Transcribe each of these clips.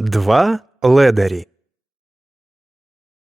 Два ледарі.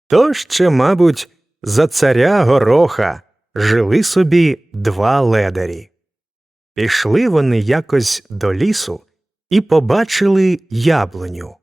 То ще, мабуть, за царя гороха жили собі два ледарі. Пішли вони якось до лісу і побачили яблуню.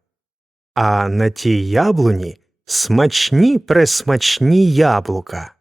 А на тій яблуні смачні пресмачні яблука.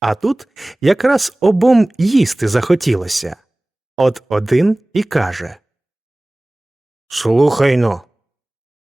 А тут якраз обом їсти захотілося. От один і каже Слухай но,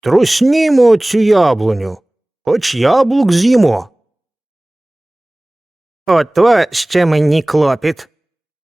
труснімо цю яблуню, хоч яблук з'їмо. Ото ще мені клопіт.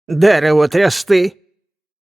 Дерево трясти.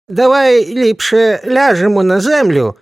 Давай ліпше ляжемо на землю,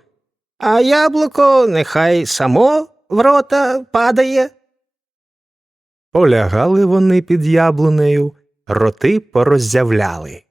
а яблуко нехай само в рота падає. Полягали вони під яблунею, роти пороззявляли.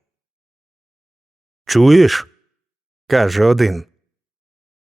Чуєш? каже один.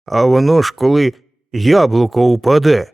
А воно ж коли яблуко упаде,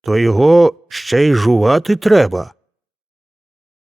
то його ще й жувати треба,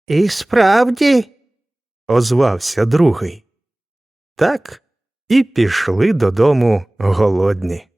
І справді, озвався другий. Так і пішли додому голодні.